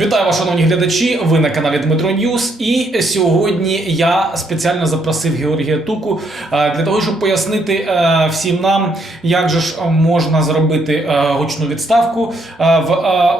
Вітаю вас, шановні глядачі. Ви на каналі Дмитро Ньюс. І сьогодні я спеціально запросив Георгія Туку е, для того, щоб пояснити е, всім нам, як же ж можна зробити е, гучну відставку в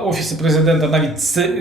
офісі президента, навіть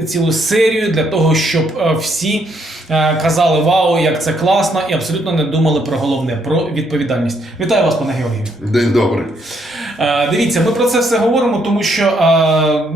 цілу серію для того, щоб всі казали вау, як це класно, і абсолютно не думали про головне про відповідальність. Вітаю вас, пане Георгію. День добрий. Дивіться, ми про це все говоримо, тому що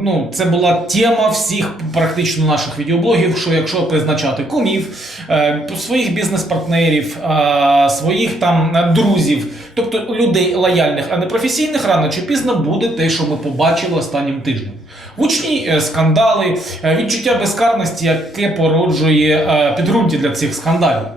ну, це була тема всіх практично наших відеоблогів, що якщо призначати кумів, е, своїх бізнес-партнерів, е, своїх там е, друзів, тобто людей лояльних, а не професійних, рано чи пізно буде те, що ми побачили останнім тижнем. Гучні скандали, відчуття безкарності, яке породжує підґрунті для цих скандалів.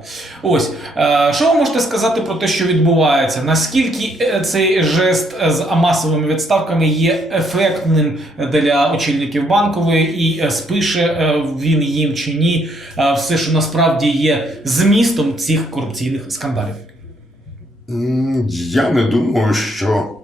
Ось що ви можете сказати про те, що відбувається? Наскільки цей жест з масовими відставками є ефектним для очільників банкової, і спише е, він їм чи ні, е, все, що насправді є змістом цих корупційних скандалів? Я не думаю, що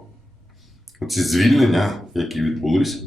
ці звільнення, які відбулись,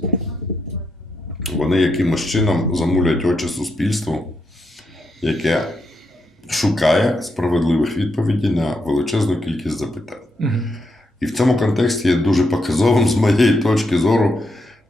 вони якимось чином замулять очі суспільству, яке шукає справедливих відповідей на величезну кількість запитань. І в цьому контексті є дуже показовим, з моєї точки зору,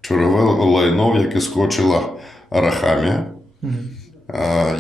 чергове лайно, яке скочила Арахамія, е,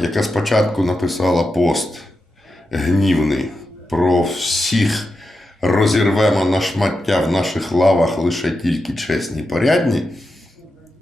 яка спочатку написала пост гнівний про всіх розірвемо на шмаття в наших лавах лише тільки чесні порядні.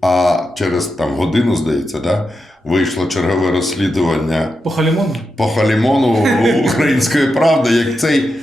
А через там годину, здається, да, вийшло чергове розслідування По халімону? по Халімону української правди, як цей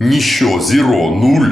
ніщо, зіро, нуль,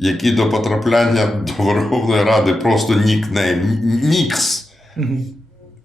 який до потрапляння до Верховної Ради просто нікнейм, Нікс.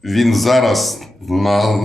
Він зараз на,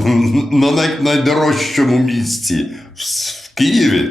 на най, найдорожчому місці в, в Києві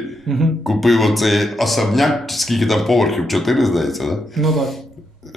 купив оцей особняк, скільки там поверхів, 4, здається, да? Ну так.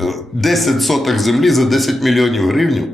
Е, 10 соток землі за 10 мільйонів гривень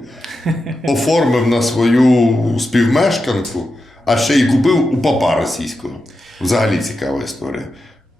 оформив на свою співмешканку, а ще й купив у папа російського. Взагалі цікава історія.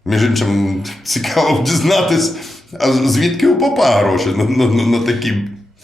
Між іншим, цікаво дізнатись, а звідки у папа гроші на, на, на, на такі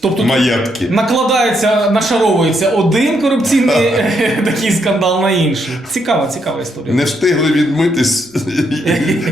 Тобто тут маєтки. Накладається, нашаровується один корупційний такий скандал на інший. Цікава, цікава історія. Не встигли відмитись,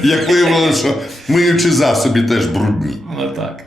як виявилося, що миючі засоби теж брудні. Але так.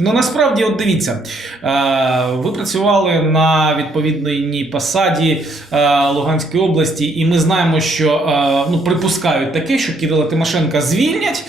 Ну, насправді, от дивіться, е, ви працювали на відповідній посаді е, Луганської області, і ми знаємо, що е, ну, припускають таке, що Кирила Тимошенка звільнять,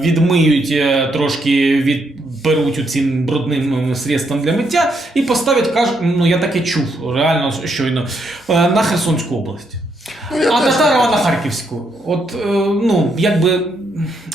відмиють трошки від. Беруть цим брудним средством для миття і поставлять, кажуть, ну я таке чув реально щойно, на Херсонську область. Ну, А Татарова на Харківську. От е, ну якби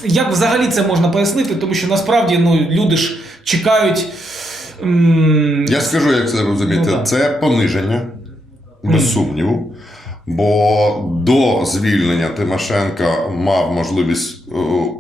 як взагалі це можна пояснити, тому що насправді ну люди ж чекають. м, Я скажу, як це розуміти. Ну, це пониження, без сумніву. Бо до звільнення Тимошенка мав можливість е,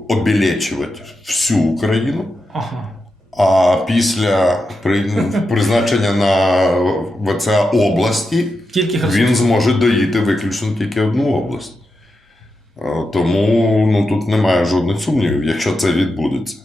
обілечувати всю Україну. Ага. А після призначення на ВЦА області Тільки він зможе доїти виключно тільки одну область. Тому ну, тут немає жодних сумнівів, якщо це відбудеться.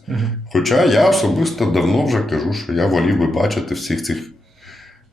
Хоча я особисто давно вже кажу, що я волів би бачити всіх цих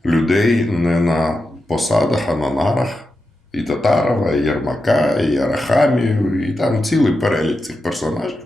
людей не на посадах, а на нарах. І Татарова, і Єрмака, і Арахамію, і там цілий перелік цих персонажів.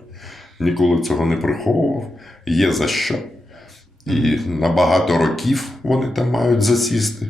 Ніколи цього не приховував. Є за що. І на багато років вони там мають засісти.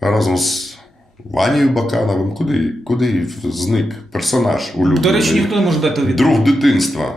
Разом з Ванією Бакановим. Куди, куди зник персонаж улюблений? До речі, ніхто не може дати відповідь. Друг дитинства.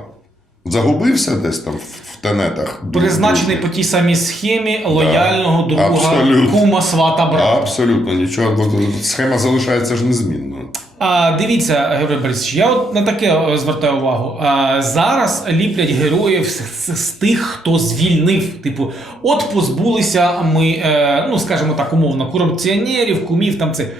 Загубився десь там в тенетах. Призначений по тій самій схемі лояльного друга Абсолютно. кума свата брата. Абсолютно нічого. бо Схема залишається ж незмінною. А, дивіться, Георгій Борисович, я от на таке звертаю увагу. А, зараз ліплять героїв з, з, з тих, хто звільнив. Типу, от позбулися ми, е, ну скажімо так, умовно, корупціонерів, кумів там це.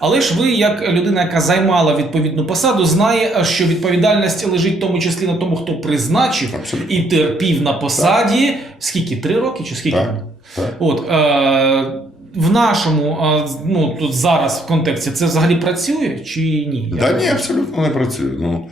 Але ж ви, як людина, яка займала відповідну посаду, знає, що відповідальність лежить в тому числі на тому, хто призначив Абсолютно. і терпів на посаді. Скільки? Три роки чи скільки? Так, так. От, е, в нашому, ну тут зараз в контексті, це взагалі працює чи ні? Да ні, абсолютно не працює. Ну,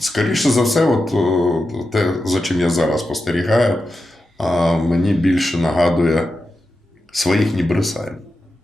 скоріше за все, от е, те, за чим я зараз спостерігаю, мені більше нагадує своїх не бросаємо.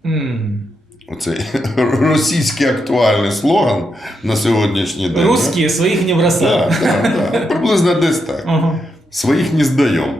М. Оцей російський актуальний слоган на сьогоднішній день. Русські своїх не бросають. Так, так, так. Приблизно десь так. Ага. Своїх не здаємо.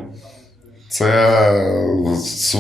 Це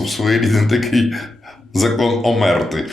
своєрідний такий закон омерти.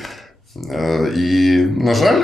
Е, І, на жаль,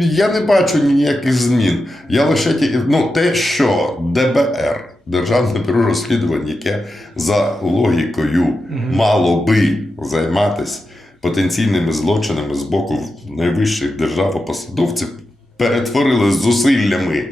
я не бачу ніяких змін. Я лише ті, ну, те, що ДБР, Державне бюро розслідувань, яке за логікою мало би займатися потенційними злочинами з боку найвищих державопосадовців, перетворили зусиллями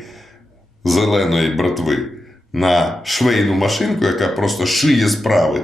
зеленої братви на швейну машинку, яка просто шиє справи,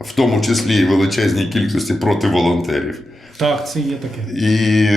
в тому числі і величезній кількості проти волонтерів. Так, це є таке. І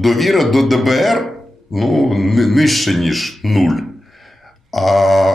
довіра до ДБР ну, нижче, ніж нуль. А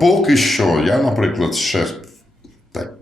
поки що, я, наприклад, ще так,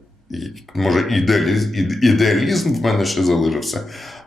може, ідеалізм, ідеалізм в мене ще залишився.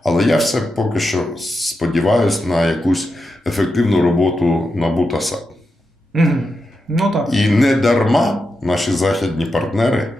Але я все поки що сподіваюся на якусь ефективну роботу НАБУ та САП. Ну так. І не дарма наші західні партнери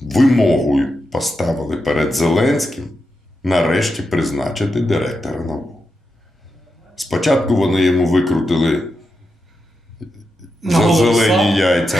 вимогою поставили перед Зеленським нарешті призначити директора НАБУ. Спочатку вони йому викрутили за зелені яйця,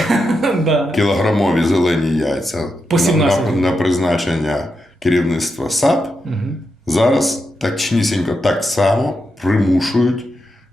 кілограмові зелені яйця на, на, на призначення керівництва САП. Мгм. Зараз точнісінько так само примушують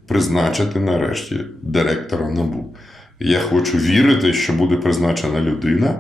призначити нарешті директора НАБУ. Я хочу вірити, що буде призначена людина,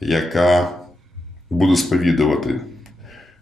яка буде сповідувати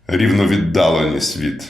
рівновіддаленість від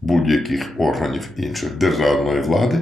будь-яких органів інших державної влади,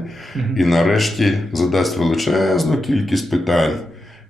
і нарешті задасть величезну кількість питань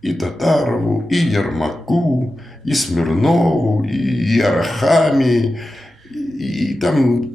і Татарову, і Єрмаку, і Смірнову, і Арахамі, і, і там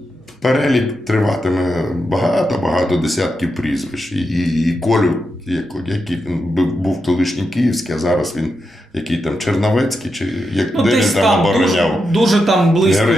перелік триватиме багато-багато десятків прізвищ. І, і, і Колю, який він був- колишній київський, а зараз він який там Черновецький, чи як Ну, де він там, там, дуже, обороняв. дуже там близько до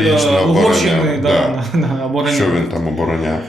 Угорщини обороняв, да, да. да, обороняв. Що він там обороняв?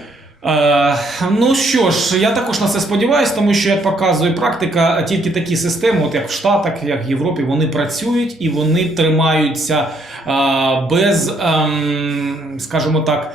Е, ну що ж, я також на це сподіваюся, тому що як показує практика, тільки такі системи, от як в Штатах, як в Європі, вони працюють і вони тримаються е, без, ем, скажімо так.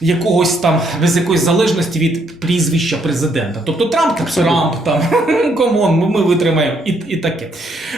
Якогось там без якоїсь залежності від прізвища президента. Тобто Трамп Трамп там комон, ми витримаємо і, і таке.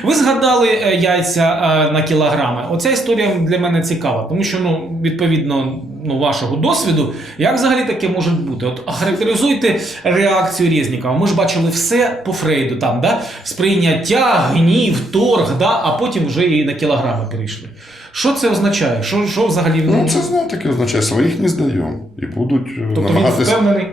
Ви згадали е, яйця е, на кілограми. Оця історія для мене цікава, тому що ну відповідно ну, вашого досвіду, як взагалі таке може бути? От характеризуйте реакцію Резнікова. Ми ж бачили все по Фрейду, там да сприйняття, гнів, торг, да, а потім вже і на кілограми перейшли. Що це означає? Що, що взагалі Ну, це знов таки означає, своїх не здаємо. І будуть тобто намагатися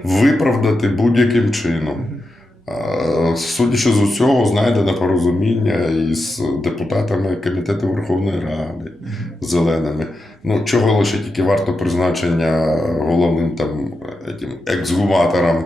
виправдати будь-яким чином. Судячи з усього, знайдено порозуміння із депутатами Комітету Верховної Ради зеленими. Ну, чого лише тільки варто призначення головним там ексгуматором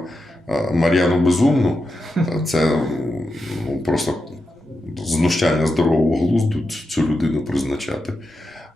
Мар'яну Безумну. Це ну, просто знущання здорового глузду цю людину призначати.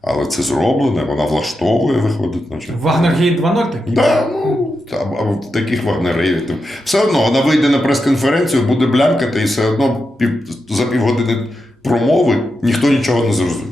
Але це зроблено, вона влаштовує, виходить, наче. Вагнергейт 2.0 такий? Да, ну, там, а в таких вагнерів. Все одно вона вийде на прес-конференцію, буде блямкати, і все одно пів, за півгодини промови ніхто нічого не зрозуміє.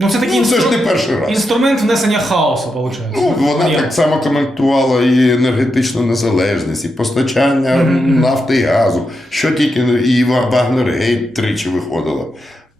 Ну це такий Ну, це ж не перший раз. інструмент внесення хаосу, виходить. Ну, вона Я- так само коментувала і енергетичну незалежність, і постачання нафти і газу, що тільки і Ва- Вагнергейт тричі виходила.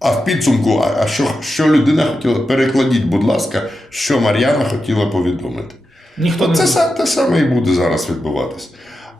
А в підсумку, а, що, що людина хотіла? Перекладіть, будь ласка, що Мар'яна хотіла повідомити. Ніхто не Це те саме і буде зараз відбуватись.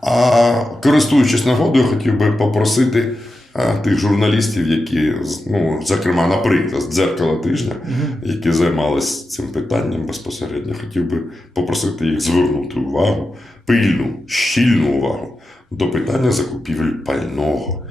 А користуючись нагодою, хотів би попросити а, тих журналістів, які, ну, зокрема, наприклад, з дзеркала тижня, які займалися цим питанням безпосередньо, хотів би попросити їх звернути увагу, пильну, щільну увагу до питання закупівель пального.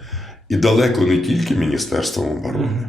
І далеко не тільки Міністерством оборони.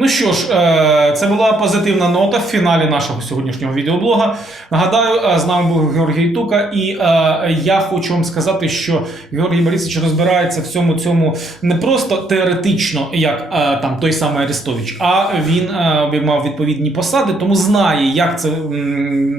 Ну що ж, е, це була позитивна нота в фіналі нашого сьогоднішнього відеоблога. Нагадаю, е, з нами був Георгій Тука, і е, я хочу вам сказати, що Георгій Борисович розбирається в цьому цьому не просто теоретично, як там той самий Арестович, а він обіймав відповідні посади, тому знає, як це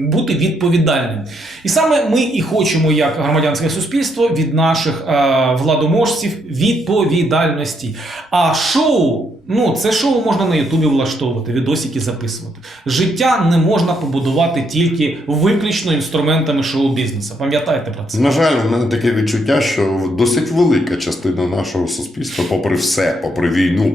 бути відповідальним. І саме ми і хочемо, як громадянське суспільство, від наших владоможців відповідальності. А шоу. Ну, це шоу можна на Ютубі влаштовувати, відосики записувати. Життя не можна побудувати тільки виключно інструментами шоу-бізнесу. Пам'ятайте про це. На жаль, у мене таке відчуття, що досить велика частина нашого суспільства, попри все, попри війну,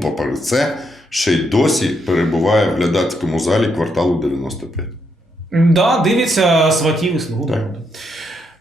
попри це, ще й досі перебуває в глядацькому залі кварталу 95. Да, дивіться сватів і слугу.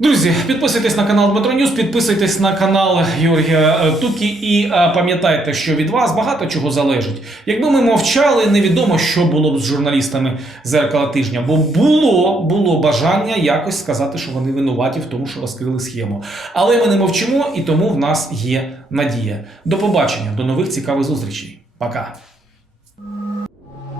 Друзі, підписуйтесь на канал Дмитро Ньюс, підписуйтесь на канал Георгія е, Тукі і е, пам'ятайте, що від вас багато чого залежить. Якби ми мовчали, невідомо, що було б з журналістами зеркала тижня, бо було, було бажання якось сказати, що вони винуваті в тому, що розкрили схему. Але ми не мовчимо, і тому в нас є надія. До побачення, до нових цікавих зустрічей. Пока.